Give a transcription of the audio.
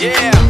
Yeah.